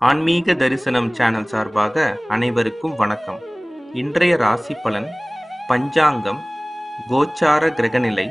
ஆன்மீக தரிசனம் சேனல் சார்பாக அனைவருக்கும் வணக்கம். இன்றைய ராசி பலன் பஞ்சாங்கம் கோச்சார கிரகநிலை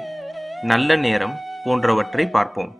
நல்ல நேரம் போன்றவற்றை பார்ப்போம்.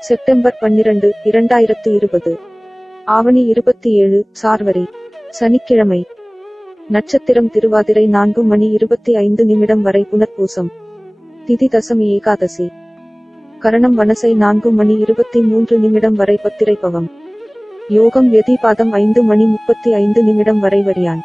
செப்டம்பர் பன்னிரண்டு இரண்டாயிரத்து இருபது. ஆவணி இருபத்தி ஏழு சார்வரி. சனிக்கிழமை. நட்சத்திரம் திருவாதிரை நான்கு மணி இருபத்தி ஐந்து நிமிடம் வரை புனர்பூசம். திதி தசமி ஏகாதசி. கரணம் வனசை நான்கு மணி இருபத்தி மூன்று நிமிடம் வரை பத்திரை பவம். யோகம் வெதிபாதம் ஐந்து மணி முப்பத்தி ஐந்து நிமிடம் வரை வரியான்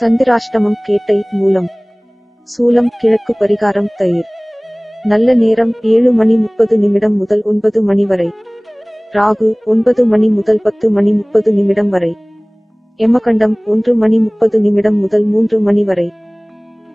சந்திராஷ்டமம் கேட்டை மூலம். சூலம் கிழக்கு பரிகாரம் தயிர். நல்ல நேரம் ஏழு மணி முப்பது நிமிடம் முதல் ஒன்பது மணி வரை. ராகு ஒன்பது மணி முதல் பத்து மணி முப்பது நிமிடம் வரை. எமகண்டம் ஒன்று மணி முப்பது நிமிடம் முதல் மூன்று மணி வரை.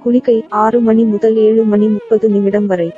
குளிகை ஆறு மணி முதல் ஏழு மணி முப்பது நிமிடம் வரை.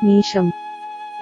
நீஷம்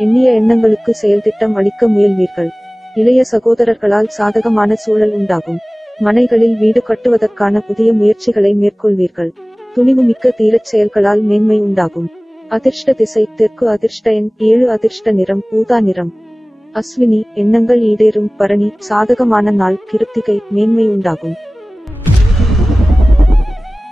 எண்ணிய எண்ணங்களுக்கு செயல்திட்டம் அளிக்க முயல்வீர்கள். இளைய சகோதரர்களால் சாதகமான சூழல் உண்டாகும். மனைகளில் வீடு கட்டுவதற்கான புதிய முயற்சிகளை மேற்கொள்வீர்கள். துணிவுமிக்க தீரச் செயல்களால் மேன்மை உண்டாகும். அதிர்ஷ்ட திசை தெற்கு அதிர்ஷ்ட எண் ஏழு அதிர்ஷ்ட நிறம் ஊதா நிறம். அஸ்வினி எண்ணங்கள் ஈடேறும் பரணி சாதகமான நாள் கிருத்திகை மேன்மை உண்டாகும்.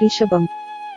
ரிஷபம்.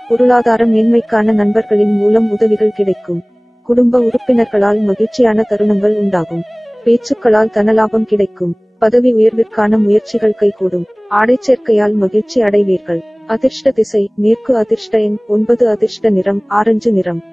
பொருளாதார மேன்மைக்கான நண்பர்களின் மூலம் உதவிகள் கிடைக்கும். குடும்ப உறுப்பினர்களால் மகிழ்ச்சியான தருணங்கள் உண்டாகும். பேச்சுக்களால் தனலாபம் கிடைக்கும். பதவி உயர்விற்கான முயற்சிகள் கைகூடும். ஆடை சேர்க்கையால் மகிழ்ச்சி அடைவீர்கள். அதிர்ஷ்ட திசை மேற்கு அதிர்ஷ்ட எண் ஒன்பது அதிர்ஷ்ட நிறம் ஆரஞ்சு நிறம்.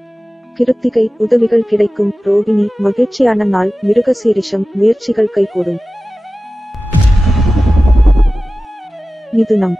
கிருத்திகை உதவிகள் கிடைக்கும். ரோகிணி மகிழ்ச்சியான நாள் மிருக சீரிஷம் முயற்சிகள் கைகூடும். மிதுனம்.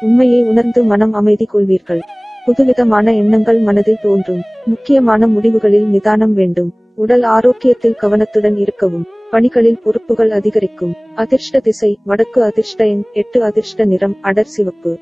உண்மையை உணர்ந்து மனம் அமைதி கொள்வீர்கள். புதுவிதமான எண்ணங்கள் மனதில் தோன்றும். முக்கியமான முடிவுகளில் நிதானம் வேண்டும். உடல் ஆரோக்கியத்தில் கவனத்துடன் இருக்கவும். பணிகளில் பொறுப்புகள் அதிகரிக்கும். அதிர்ஷ்ட திசை வடக்கு அதிர்ஷ்ட எண் எட்டு அதிர்ஷ்ட நிறம் அடர் சிவப்பு.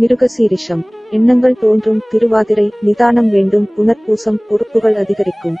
மிருகசீரிஷம். எண்ணங்கள் தோன்றும். திருவாதிரை நிதானம் வேண்டும். புனர்பூசம் பொறுப்புகள் அதிகரிக்கும்.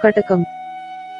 கடகம்.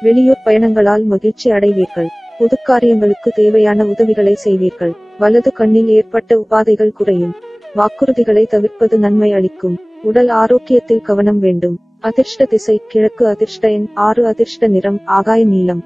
வெளியூர் பயணங்களால் மகிழ்ச்சி அடைவீர்கள். பொது காரியங்களுக்கு தேவையான உதவிகளை செய்வீர்கள். வலது கண்ணில் ஏற்பட்ட உபாதைகள் குறையும். வாக்குறுதிகளை தவிர்ப்பது நன்மை அளிக்கும். உடல் ஆரோக்கியத்தில் கவனம் வேண்டும். அதிர்ஷ்ட திசை கிழக்கு அதிர்ஷ்ட எண் ஆறு அதிர்ஷ்ட நிறம் ஆகாய நீளம்.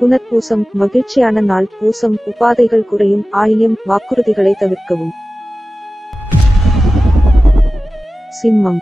புனர்பூசம் மகிழ்ச்சியான நாள் பூசம் உபாதைகள் குறையும் ஆயில்யம் வாக்குறுதிகளை தவிர்க்கவும். சிம்மம்.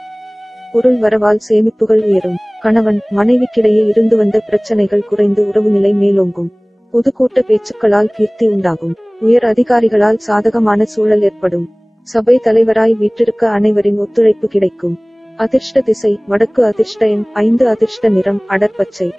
பொருள் வரவால் சேமிப்புகள் உயரும். கணவன் மனைவிக்கிடையே இருந்து வந்த பிரச்சனைகள் குறைந்து உறவு நிலை மேலோங்கும். பொதுக்கூட்ட பேச்சுக்களால் கீர்த்தி உண்டாகும். உயர் அதிகாரிகளால் சாதகமான சூழல் ஏற்படும். சபை தலைவராய் வீற்றிருக்க அனைவரின் ஒத்துழைப்பு கிடைக்கும். அதிர்ஷ்ட திசை வடக்கு அதிர்ஷ்ட எண் ஐந்து அதிர்ஷ்ட நிறம் அடற்பச்சை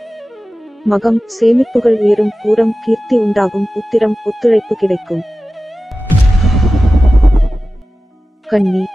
மகம் சேமிப்புகள் உயரும் பூரம் கீர்த்தி உண்டாகும் உத்திரம் ஒத்துழைப்பு கிடைக்கும். கன்னி.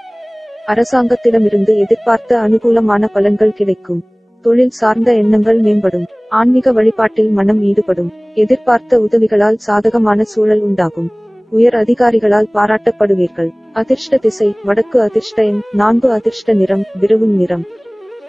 அரசாங்கத்திடமிருந்து எதிர்பார்த்த அனுகூலமான பலன்கள் கிடைக்கும். தொழில் சார்ந்த எண்ணங்கள் மேம்படும். ஆன்மீக வழிபாட்டில் மனம் ஈடுபடும். எதிர்பார்த்த உதவிகளால் சாதகமான சூழல் உண்டாகும். உயர் அதிகாரிகளால் பாராட்டப்படுவீர்கள். அதிர்ஷ்ட திசை வடக்கு அதிர்ஷ்ட எண் நான்கு அதிர்ஷ்ட நிறம் விருவும் நிறம்.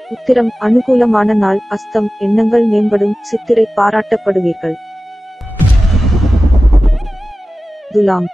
உத்திரம் அனுகூலமான நாள் அஸ்தம் எண்ணங்கள் மேம்படும் சித்திரை பாராட்டப்படுவீர்கள். துலாம்.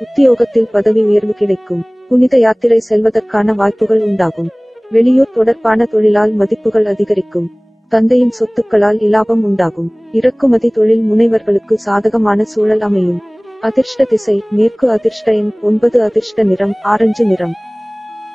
உத்தியோகத்தில் பதவி உயர்வு கிடைக்கும். புனித யாத்திரை செல்வதற்கான வாய்ப்புகள் உண்டாகும். வெளியூர் தொடர்பான தொழிலால் மதிப்புகள் அதிகரிக்கும். தந்தையின் சொத்துக்களால் இலாபம் உண்டாகும். இறக்குமதி தொழில் முனைவர்களுக்கு சாதகமான சூழல் அமையும். அதிர்ஷ்ட திசை மேற்கு அதிர்ஷ்ட எண் ஒன்பது அதிர்ஷ்ட நிறம் ஆரஞ்சு நிறம்.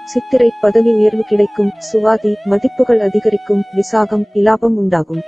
சித்திரை பதவி உயர்வு கிடைக்கும். சுவாதி மதிப்புகள் அதிகரிக்கும். விசாகம் இலாபம் உண்டாகும்.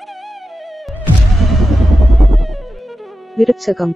விருட்சகம்.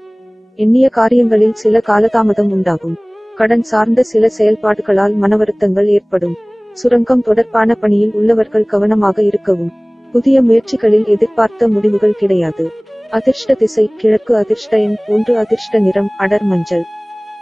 எண்ணிய காரியங்களில் சில காலதாமதம் உண்டாகும். கடன் சார்ந்த சில செயல்பாடுகளால் மனவருத்தங்கள் ஏற்படும். சுரங்கம் தொடர்பான பணியில் உள்ளவர்கள் கவனமாக இருக்கவும். புதிய முயற்சிகளில் எதிர்பார்த்த முடிவுகள் கிடையாது. அதிர்ஷ்ட திசை கிழக்கு அதிர்ஷ்ட எண் ஒன்று அதிர்ஷ்ட நிறம் அடர் மஞ்சள்.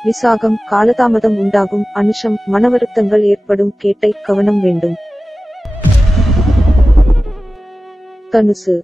விசாகம் காலதாமதம் உண்டாகும் அனுஷம் மனவருத்தங்கள் ஏற்படும் கேட்டை கவனம் வேண்டும். தனுசு.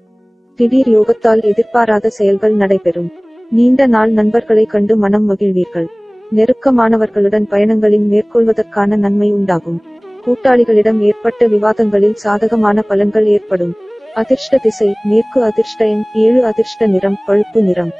திடீர் யோகத்தால் எதிர்பாராத செயல்கள் நடைபெறும். நீண்ட நாள் நண்பர்களை கண்டு மனம் மகிழ்வீர்கள். நெருக்கமானவர்களுடன் பயணங்களில் மேற்கொள்வதற்கான நன்மை உண்டாகும். கூட்டாளிகளிடம் ஏற்பட்ட விவாதங்களில் சாதகமான பலன்கள் ஏற்படும். அதிர்ஷ்ட திசை மேற்கு அதிர்ஷ்ட எண் ஏழு அதிர்ஷ்ட நிறம் பழுப்பு நிறம்.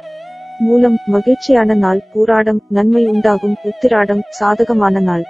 மூலம் மகிழ்ச்சியான நாள் பூராடம் நன்மை உண்டாகும் உத்திராடம் சாதகமான நாள்.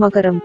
மகரம்.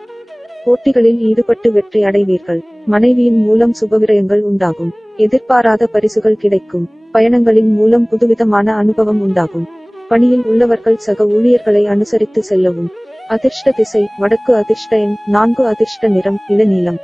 போட்டிகளில் ஈடுபட்டு வெற்றி அடைவீர்கள். மனைவியின் மூலம் சுபவிரயங்கள் உண்டாகும். எதிர்பாராத பரிசுகள் கிடைக்கும். பயணங்களின் மூலம் புதுவிதமான அனுபவம் உண்டாகும். பணியில் உள்ளவர்கள் சக ஊழியர்களை அனுசரித்து செல்லவும். அதிர்ஷ்ட திசை வடக்கு அதிர்ஷ்ட எண் நான்கு அதிர்ஷ்ட நிறம் இளநீளம்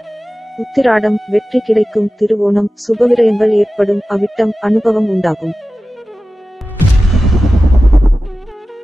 உத்திராடம் வெற்றி கிடைக்கும் திருவோணம் சுபவிரயங்கள் ஏற்படும் அவிட்டம் அனுபவம் உண்டாகும்.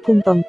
கும்பம்.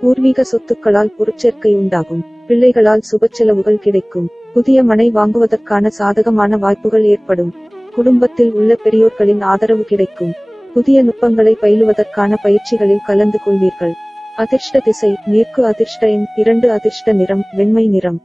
பூர்வீக சொத்துக்களால் பொருட்சேர்க்கை உண்டாகும். பிள்ளைகளால் சுபச்செலவுகள் கிடைக்கும். புதிய மனை வாங்குவதற்கான சாதகமான வாய்ப்புகள் ஏற்படும். குடும்பத்தில் உள்ள பெரியோர்களின் ஆதரவு கிடைக்கும். புதிய நுட்பங்களை பயிலுவதற்கான பயிற்சிகளில் கலந்து கொள்வீர்கள். அதிர்ஷ்ட திசை மேற்கு அதிர்ஷ்ட எண் இரண்டு அதிர்ஷ்ட நிறம் வெண்மை நிறம்.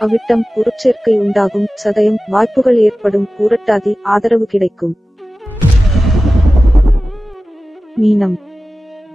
அவிட்டம் பொருட்சேர்க்கை உண்டாகும் சதயம் வாய்ப்புகள் ஏற்படும் பூரட்டாதி ஆதரவு கிடைக்கும். மீனம்.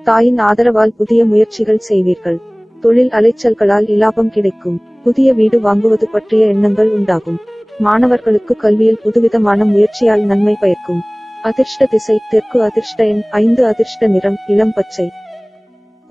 தாயின் ஆதரவால் புதிய முயற்சிகள் செய்வீர்கள். தொழில் அலைச்சல்களால் இலாபம் கிடைக்கும். புதிய வீடு வாங்குவது பற்றிய எண்ணங்கள் உண்டாகும். மாணவர்களுக்கு கல்வியில் புதுவிதமான முயற்சியால் நன்மை பயக்கும். அதிர்ஷ்ட திசை தெற்கு அதிர்ஷ்ட எண் ஐந்து அதிர்ஷ்ட நிறம் இளம் பச்சை.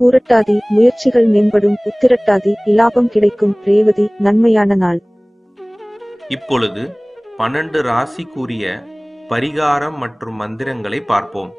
பூரட்டாதி முயற்சிகள் மேம்படும் உத்திரட்டாதி இலாபம் கிடைக்கும் ரேவதி நன்மையான நாள். இப்பொழுது பன்னெண்டு ராசி கூறிய பரிகாரம் மற்றும் மந்திரங்களை பார்ப்போம்.